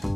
こん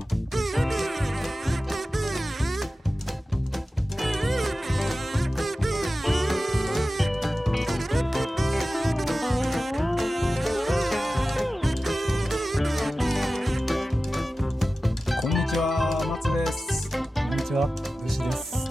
にちは、松です。こんにちは、武士です。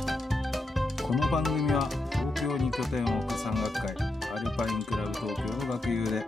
この番組は東京に拠点を置く山岳会アルパインクラブ東京の学友で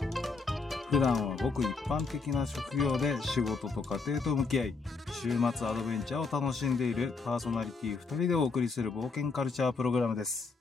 普段はごく一般的な職業で仕事と家庭と向き合い週末アドベンチャーを楽しんでいるパーソナリティ2人でお送りする冒険カルチャープログラムです。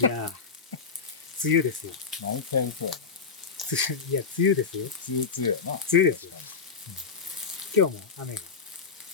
いやー、梅雨ですよ。毎回そうやな。つ いや、梅雨ですよ。梅雨、梅雨やな。梅雨ですよ。うん今日も雨が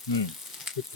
うん。降ってまし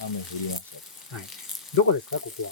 雨降りました。た。はい。どこですか、ここは？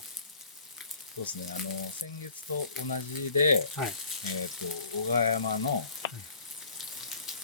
そうですね。あの、先月と同じで、はい。えっ、と、小川山の、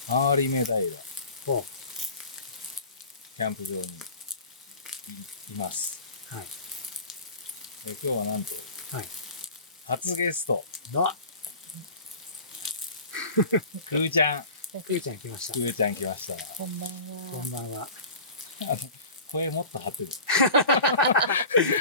回り目平ほキャンプ場にいいます。う。はい。え今日はなんと、はい。初ゲスト、な、くーちゃん、くーちゃん来ましたく。ーちゃん来ました。こんばんこんばんは。声もっと張ってる。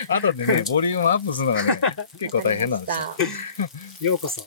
あとでね、ボリュームアップするのがね、結構大変なんですよ。ようこそ。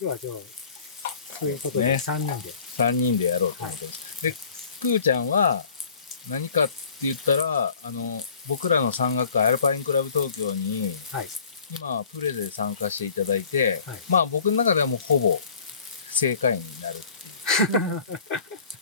今日は今日、ということで、ね3人で。3人でやろうと思ってます。で、くーちゃんは、何かって言ったら、あの、僕らの山岳会アルパインクラブ東京に、はい。今、プレで参加していただいて、はいまあ僕の中ではもうほぼ正解になるっていう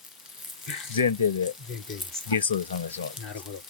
前提で前提です。ゲストで参加してます。なるほど。はい。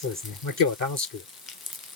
そうですね。まあ今日は楽しく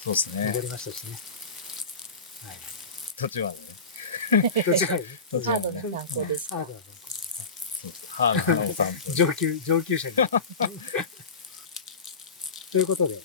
そうですね登。りましたしね。途中までね。途中までね。ハードな参考です。ハードなそうそうハードなお散歩。上級、上級者に。ということで、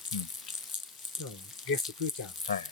今日のゲスト、くーちゃん。はい。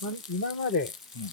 まあ、今までうん。二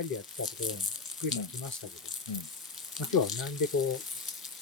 人でやってたところに、くーちゃん来ましたけど、うん。まあ、今日はなんでこう、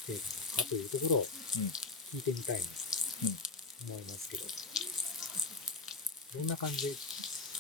来ているのかというところをうん。聞いてみたいなとうん。思いますけど、どんな感じ？で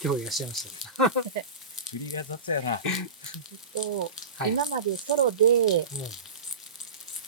今日いらっしゃいましたか 振りが雑やな。とはい。今までソロで、うん。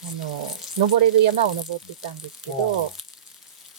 あの、登れる山を登ってたんですけどお、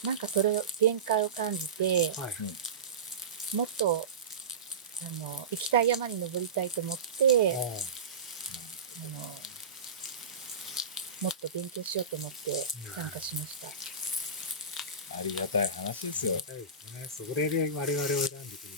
なんかそれを限界を感じて、はい。もっと、あの、行きたい山に登りたいと思って、おあの、もっと勉強しようと思って参加しました。ありがたい話ですよ。うん。そうですね。それで我々を選んでくれる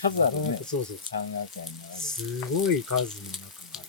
数あるね。そうそう。山岳会の。すごい数の中から。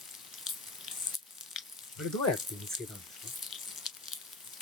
あれどうやって見つけたんです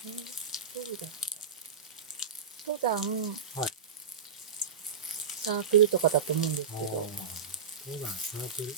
えーどうだった？登山、はいサークルとかだと思うんですかけど、登山サークル。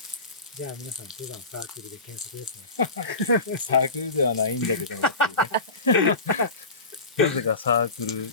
じゃあ皆さん登山サークルで検索ですね。サークルではないんだけど、なぜかサークル、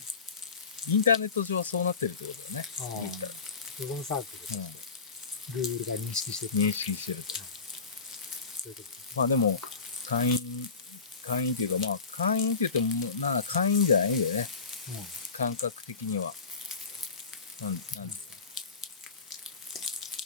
インターネット上はそうなってるってことだよね。あー言ったら登山サークルうんって、Google が認識してる。認識してると。そういうこと。まあでも、会員、会員っていうか、まあ、会員って言っても、な会員じゃないんだよね。感覚的には。なん、なんていうの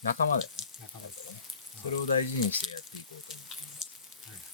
仲間だよね。うん。仲間ですね。それを大事にしてやっていこうと思ってはいま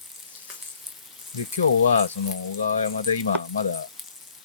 す。で、今日は、その、小川山で今、まだ、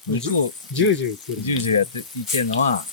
肉を、ジュージュー来てる。ジュージューやって、いってるのは、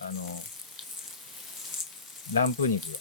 あの、ランプ肉がね、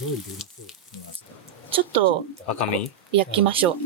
料理でうまそう。いますかちょっとら。赤身？焼きましょう。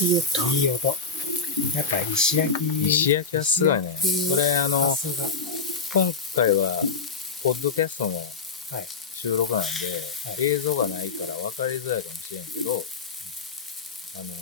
いい音。いい音。やっぱ石焼き。石焼きはすごいね。それ、あの。今回は、ポッドキャストのはい。収録なんで、はい映像がないから分かりづらいかもしれんけど、あの、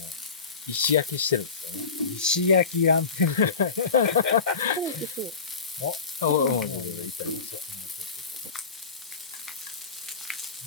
石焼きしてるんですよね。石焼きランペンって。これ美味しそう。あ、おお、おいただきます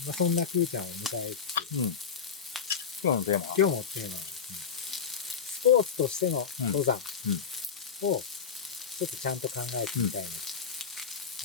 まあ、そんなくーちゃんを迎えて、うん。今日のテーマ今日もテーマはですね、スポーツとしての登山を、ちょっとちゃんと考えてみたいなと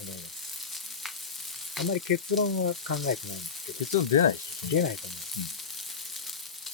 思います。あんまり結論は考えてないんですけど、結論出ないですよ。出ないと思う。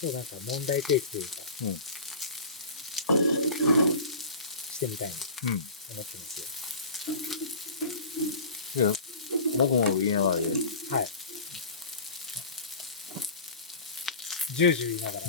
今日なんか問題提起というか、うんしてみたいなとうん。思ってますよ。いや、僕も言いながらで。うん。はい。ジュージュー言いながら。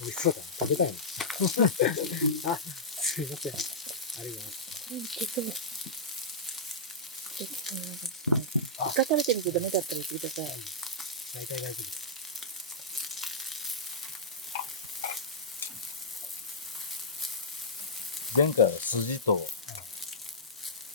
美味しそうだな。食べたいな。あ、すいません。ありがとうございます。これいけそう。ちょっとなんか一回食べてみてダメだったら言ってください。大体大丈夫です。前回は筋と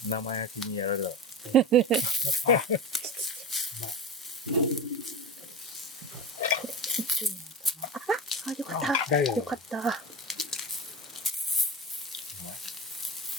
生焼きにやられた。あ、よかった。よかった。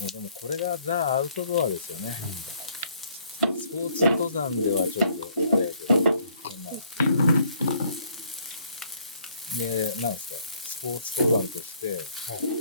もうでもこれがザ・アウトドアですよね。スポーツ登山ではちょっとあれやけど、そんな。で、なんですか、スポーツ登山として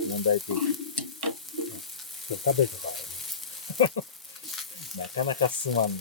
問題提起、そう食べるからね。なかなか進まんね。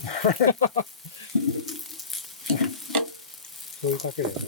醤油かけるよね。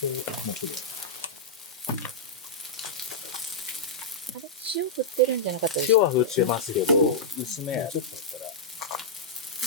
そういう、もうすぐ。あれ塩振ってるんじゃなかったですか？塩は振ってますけど、薄めやちょっとじ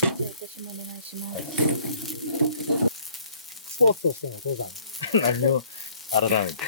ゃあ私もお願いします。スポーツとしての登山 何を改めて。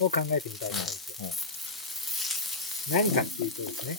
を考えてみたいと思うんですよ。何かっていうとですね、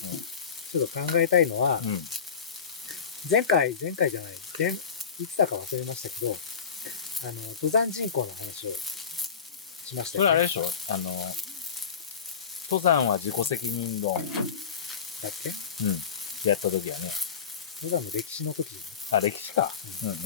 ちょっと考えたいのは、うん。うん。前回、前回じゃない、前いつだか忘れましたけど、あの、登山人口の話をしましたよね。これあれでしょ？あの、登山は自己責任論、だっけ？うん。やった時はね。登山の歴史の時に？ね。あ、歴史か。うんうんうん。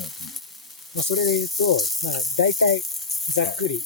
まあ、それで言うと、まあ、大体、ざっくり、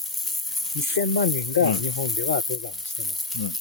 1000万人がうん日本では登山をしてます。うん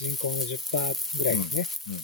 人口の10%ぐらいですね。うん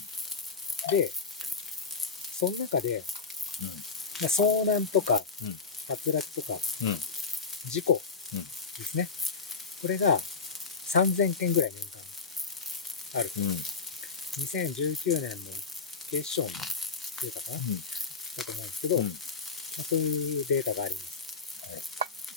で、その中で、まあ、遭難とか、うん滑落とか、うん。うん。事故うんですね。これが3000件ぐらい年間あると。うん。2019年の警視庁のデータかな、だと思うんですけど、うん。まあ、そういうデータがあります。はい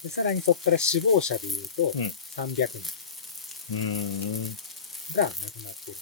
でさらにそこから死亡者で言うと、うん300人。が亡くなっている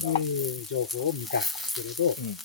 という情報を見たんですけれど、うん。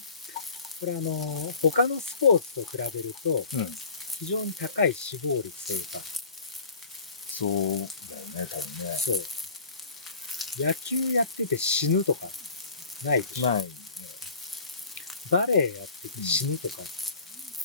これあの、他のスポーツと比べると、うん。非常に高い死亡率というか、そうだよね、多分ね。そう。野球やってて死ぬとか、ないでしょ。ないね。バレエやってて死ぬとか、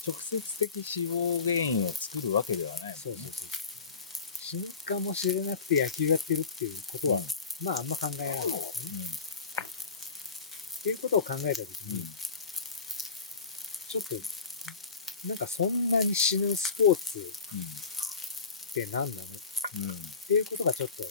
直接的死亡原因を作るわけではないもんね。そうそうそう。死ぬかもしれなくて野球やってるっていうことは、うんまああんま考えられないですよね。っていうことを考えたときうん。に、ちょっと、なんかそんなに死ぬスポーツって何なの？っうん。うん。ていうことがちょっと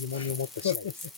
疑問に思った次第です。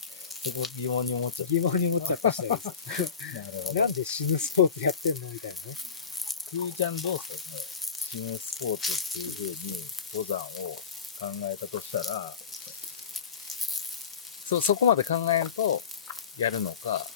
そこ疑問に思っちゃっ疑問に思っちゃった次第です。た。なるほど。なんで死ぬスポーツやってんのみたいなね。くーちゃんどうすかね死ぬスポーツっていう風に登山を考えたとしたら、そ、そこまで考えんとやるのか、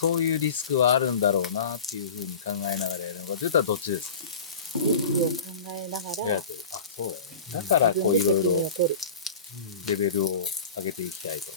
そういうリスクはあるんだろうなっていう風に考えながらやるのかって言ったらどっちですリスクを考えながら、あ、そうだよね。だからこういろいろ。レベルを上げていきたいと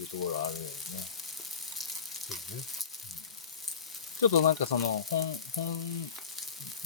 いうところはあるよね。そうね。ちょっとなんかその本、本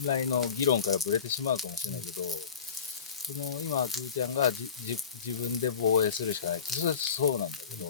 来の議論からブレてしまうかもしれないけど、その今、くーちゃんがじじ自分で防衛するしかない。それはそうなんだけど、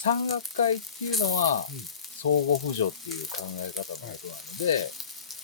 山岳会っていうのはうん。相互扶助っていう考え方のことなので、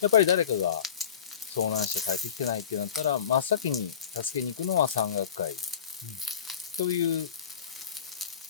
やっぱり誰かが遭難して帰ってきてないってなったら、真っ先に助けに行くのは山岳会という、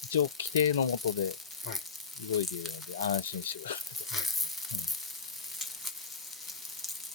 一応規定のもとではい動いているので安心してくださ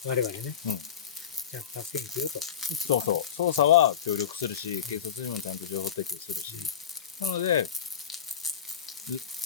我々ね、い。うんちゃんと。そうそう。捜査は協力するし、警察にもちゃんと情報提供するし。なので、う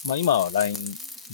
まあ今は LINE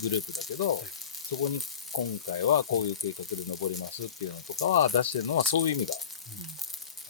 グループだけど、いそこに今回はこういう計画で登りますっていうのとかは出してるのはそういう意味が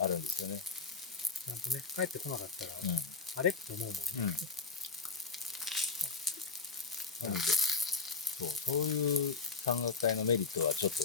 あるんですよね。ちゃんとね、帰ってこなかったら、うん。あれ？って思うもんね。うん。なので、そう、そういう山岳会のメリットはちょっと、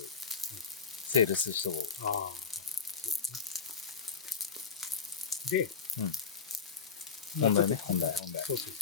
セールスしとこう。ああ。そうですね。で、うんまあ本題ねちょっと本題本題そうそうそ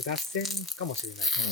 う。脱線かもしれないけど、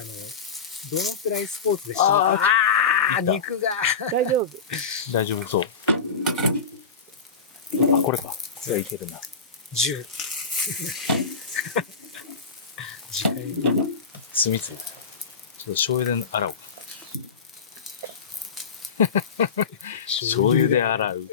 あの、どのくらいスポーツで死ぬあか。あーいた肉が。大丈夫。大丈夫そう。あ、これか。じゃあいけるな。10。時間墨ついてるちょっと醤油で洗おうか。醤油で洗う。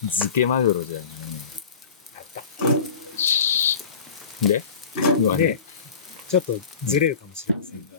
漬けマグロじゃん。でうわで、ちょっとずれるかもしれませんが、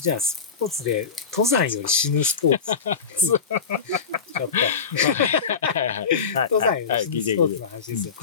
じゃあスポーツで登山より死ぬスポーツ。ちょっと、登山より死ぬスポーツの話ですよ。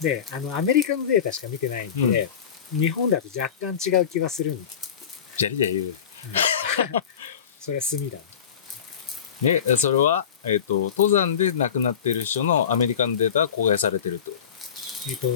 で、あの、アメリカのデータしか見てないんで、日本だと若干違う気がするんで、じゃりじゃり言う。それは炭だな。ね、それは、えっ、と、登山で亡くなっている人のアメリカのデータが公開されてると。えっと、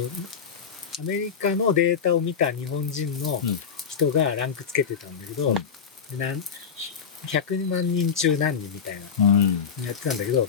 アメリカのデータを見た日本人のうん。人がランクつけてたんだけど、うんなん100万人中何人みたいなうん。のやってたんだけど、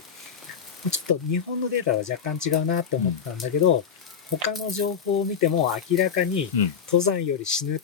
ちょっと日本のデータは若干違うなって思ったんだけど、他の情報を見ても明らかにうん。登山より死ぬ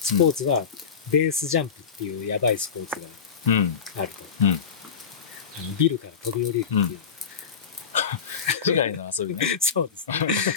スポーツはベースジャンプっていうやばいスポーツうん。があると。うんあのビルから飛び降りるっていう。違いの遊びね。そうですね。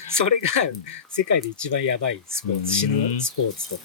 それがん世界で一番やばいスポーうんツ、死ぬスポーツと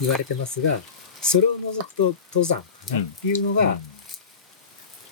言われてますが、それを除くと登山かなっていうのが、ま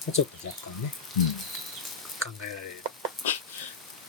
あちょっと若干ね、うん。考えられる。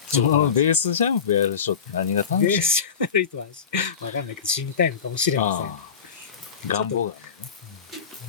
そのベースジャンプやる人って何が楽しいベースじゃない人はわかんないけど死にたいのかもしれまああ願望があ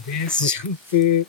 せん。ベースジャンプ、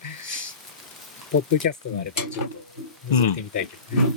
ポッドキャストがあればちょっと覗いてみたいけどね。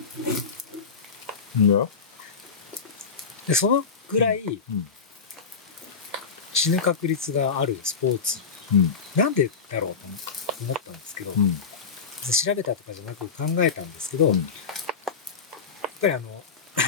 るね。で、そのぐらいうん。死ぬ確率があるスポーツ、うん。なんでだろうと思ったんですけど、うん。調べたとかじゃなく考えたんですけど、うん。やっぱりあの、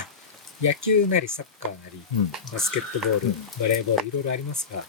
野球なりサッカーなり、うん。バスケットボール、うん。バレーボール、いろいろありますが、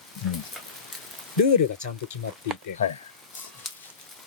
ルールがちゃんと決まっていて、はい。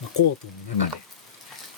まあ、コートの中で、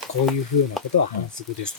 こういう風なことは反則です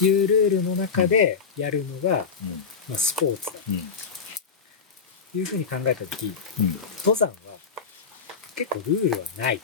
というルールの中でやるのが、まあ、スポーツだいう風に考えたとき、うん。登山は結構ルールはない。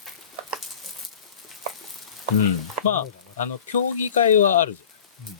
うん。まあ、あの、競技会はあるじゃん。うん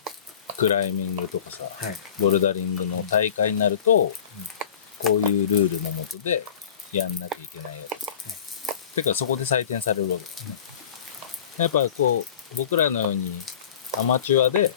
クライミングとかさ、はい。ボルダリングの大会になると、こういうルールのもとでやんなきゃいけないやつ。てか、そこで採点されるわけですね。やっぱこう、僕らのようにアマチュアで、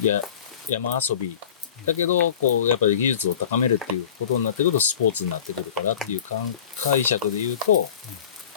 いや、山遊び。だけど、こう、やっぱり技術を高めるっていうことになってくると、スポーツになってくるからっていう感解釈で言うと、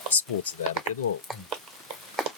スポーツであるけど、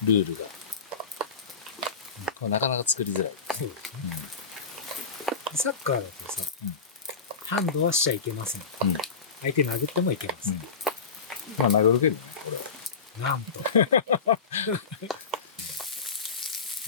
ルールが、これなかなか作りづらい。そうですね。サッカーだとさ、うんハンドはしちゃいけません。うん相手殴ってもいけません。うんまあ、殴るけどね、これは。なんと。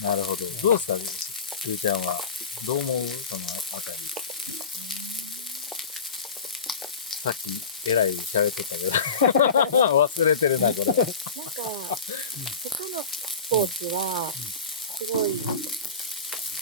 なるほど。どうですか、すーちゃんは？どう思うそのあたり。さっき、えらい喋っとったけど。忘れてるな、これ。なんか、他のスポーツは、すごい、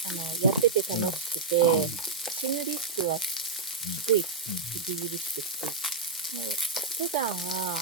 あの、やってて楽しくて、死ぬリスクは低い。息切りして低い。登山は、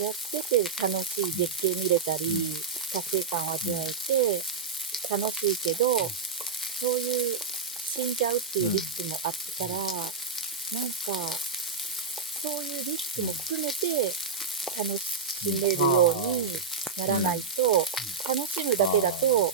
やってて楽しい絶景見れたり、達成感を味わえて、楽しいけど、そういう死んじゃうっていうリスクもあったら、なんか、そういうリスクも含めて楽しめるようにならないと、楽しむだけだと、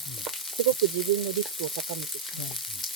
すごく自分のリスクを高めてしまう。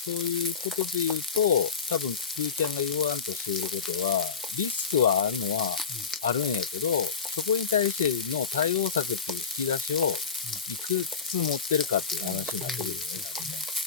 そういうことで言うと、多分、すーちゃんが言わんとしていることは、リスクはあるのはあるんやけど、そこに対しての対応策っていう引き出しを、いくつ持ってるかっていう話になってくるよね、多分ね。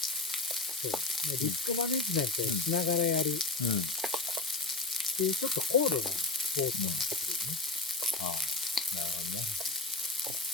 そうリスクマネジメントをしながらやるうん。っていうちょっと高度なスポーツになってくるよね。ああ、なるほどね。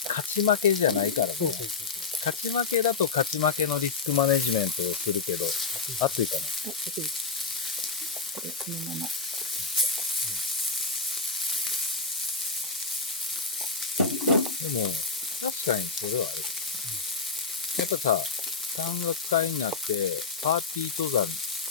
勝ち負けじゃないからね。そうそうそう。勝ち負けだと勝ち負けのリスクマネジメントをするけど、熱いかな？あ、できる。これ、このまま。でも、確かにそれはある。やっぱさ、山岳会になって、パーティー登山、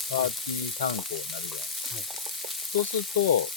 パーティー参考になるじゃん。そうすると、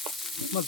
まあ、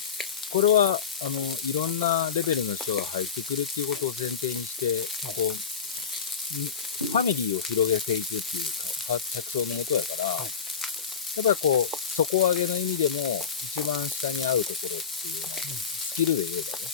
これは、あの、いろんなレベルの人が入ってくるっていうことを前提にして、はい。こう、んファミリーを広げていくっていうか、客層のもとやから、はい。やっぱりこう、底上げの意味でも、一番下に合うところっていうのは、スキルで言えばね。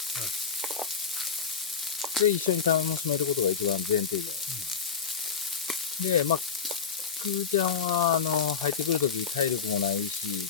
で、一緒に楽しめることが一番前提じゃない。で、まあ、クーちゃんは、あの、入ってくるとき体力もないし、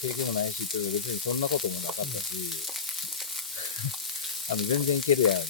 経験もないし、って別にそんなこともなかったし、あの、全然いけるやん。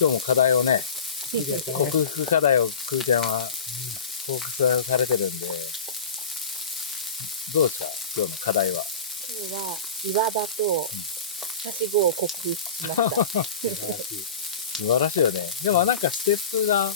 今日も課題をね、克服課題をクーちゃんは報告されてるんで、どうですか？今日の課題は。今日は岩場とはしごを克服しました。素晴らしい。素晴らしいよね。でもなんかステップが、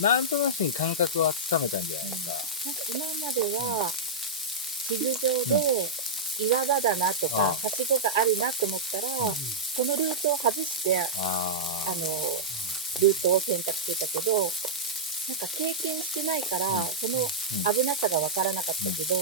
なんとなくに感覚はつかめたんじゃないですか。なんか今までは地図上で岩場だなとか、はしごがあるなと思ったら、このルートを外して、あの、ルートを選択してたけど、なんか経験してないから、うん。その危なさがわからなかったけど、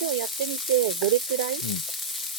今日やってみて、どれくらい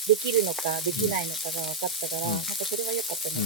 できるのか、できないのかが分かったから、うん。なんかそれは良かったね。うん。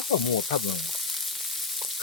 あとはもう多分、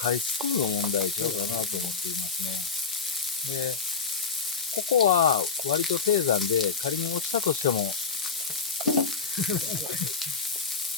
回数の問題ちゃうかなと思っていますね。で、ここは割と低山で仮に落ちたとしても、ち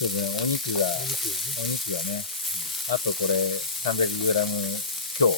ょっとね、お肉が、お肉がね、あとこれ 300g 強、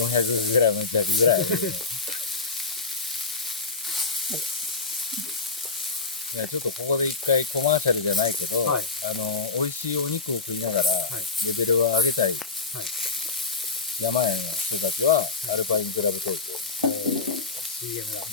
400g 弱ぐらいいや、ちょっとここで一回コマーシャルじゃないけど、はいあの、美味しいお肉を食いながら、いレベルを上げたい、はい山屋の人たちは、アルパインクラブ東京。ね。CM だ。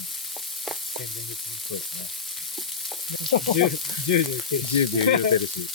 宣伝ですそうですね。ね。10、10で売ってる。10秒言うてるし。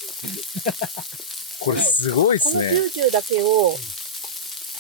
これすごいっこのすね。90だけを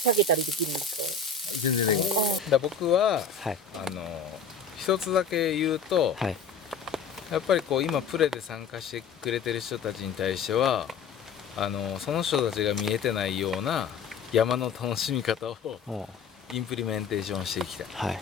下げたりできるんですか？全然できない。あだ僕は、はい。あの、一つだけ言うと、はい。やっぱりこう今プレで参加してくれてる人たちに対してはあのその人たちが見えてないような山の楽しみ方をもインプリメンテーションしていきたいはい。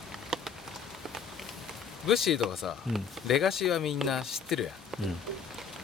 ブッシーとかさうん。レガシーはみんな知ってるやんうん。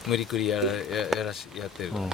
無理くりやらややらしやってるからね、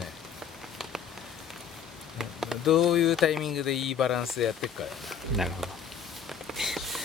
どういうタイミングでいいバランスでやっていくかやななるほど。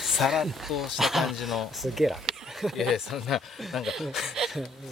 さらっとした感じの すげえ楽。いやいやそんななんか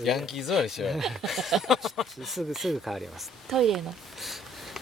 ヤンキー座りしよ。うすぐ、すぐ変わります。トイレの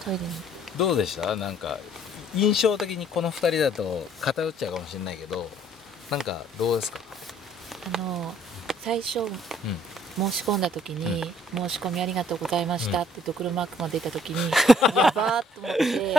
トイレの。どうでした？なんか印象的にこの2人だと偏っちゃうかもしれないけどなんかどうですか？あの最初うん。申し込んだ時に、申し込みありがとうございましたってドクロマークが出た時に、やばーっと思って。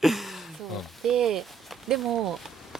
そう。ででも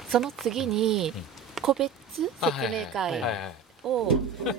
その次にうん個別説明はい会はいを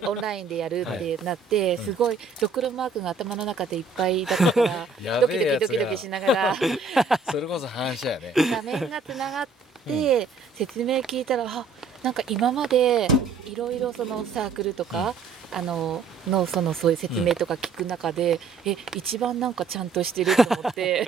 オンラインでやるってなって、うんすごいドクロマークが頭の中でいっぱいだったからやドキドキドキドキしがながら。それこそ反射やね。画面がつながって、説明聞いたらあなんか今までいろいろそのサークルとか、あののそのそういう説明とか聞く中で、え一番なんかちゃんとしてると思って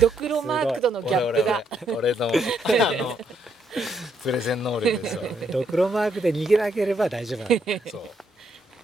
ドクロマークとのギャップが。俺俺俺のあの プレゼン能力ですよね。ドクロマークで逃げなければ大丈夫なの。そう。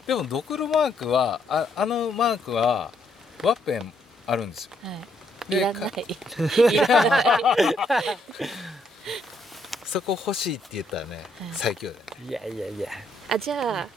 でもドクロマークはああのマークはワッペンあるんですよ。はい、でいらない。いらない。そこ欲しいって言ったらね、はい。最強だよね。いやいやいや。あじゃあ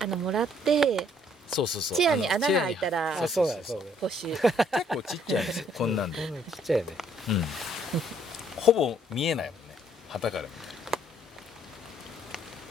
あのもらってそうそうそう。チェアに穴が開いたらそうそう。欲しい。結構ちっちゃいんですよこんなんで。こんなちっちゃいよね。うん。ほぼ見えないもん。ね旗から。見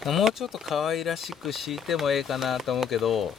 たらもうちょっと可愛らしく敷いてもええかなと思うけど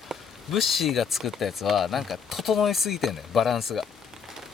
ブッシーが作ったやつはなんか整いすぎてんのよバランスが、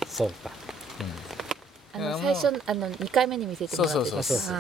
そうか。あいやもう。の最初あの2回目に見せてもらって。そうそうそう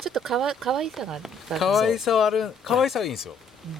ちょっとかわ可愛さが可愛さはある可愛さはいいんですよ。うん。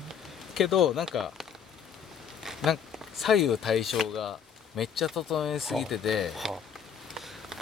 けどなんかなんか左右対称がめっちゃ整えすぎてては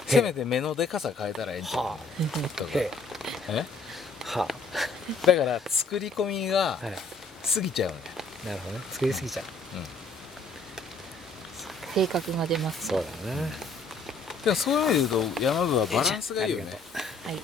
せめて目のでかさ変えたらええんちあ。ゃはうとか。え。え？はだから作り込みが。過ぎちゃうね。なるほどね。作りすぎちゃう。性格が出ます。そうだね。でもそういう意味で言うと山部はバランスがいいよね。はい。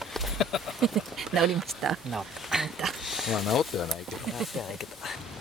治りました。な治った。まあ治ってはないけど。なってはないけど。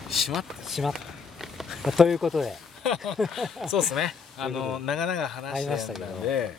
閉まった。しまった、まあということで。そうですね。あの長々話してありましたけど。たんで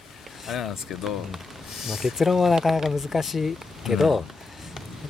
あれなんですけど、まあ、結論はなかなか難しいけど、うん。やっ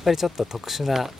ぱりちょっと特殊な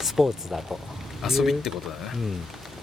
スポーツだと。うん遊びってことだね、うん、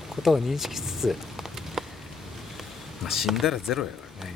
ことを認識しつつ。まあ死んだらゼロやからね。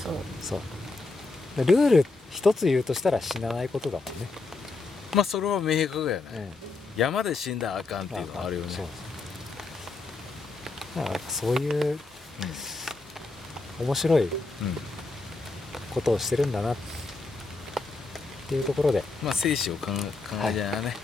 そう。そう。ルール一つ言うとしたら死なないことだもんね、まあそれは明確やね、うん。山で死んだらあかんっていうのはあるよね。そうだからそういう面白いことをしてるんだなっていうところで。まあ生死を考えじゃないね、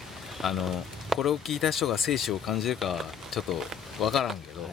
あのこれを聞いた人が生死を感じるかはちょっと分からんけど、はい。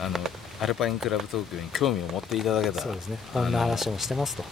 あのアルパインクラブ東京に興味を持っていただけたらそうですね。こんな話もしてますと、うん。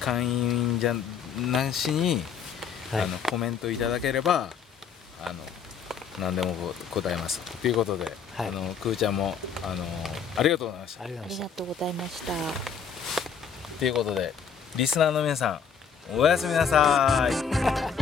会員じゃなしに、はい。あのコメントいただければあの何でもこ答えます。ということで、はい。あのくーちゃんもあのありがとうございました。ありがとうございました。ありがとうございましたということでリスナーの皆さんおやすみなさい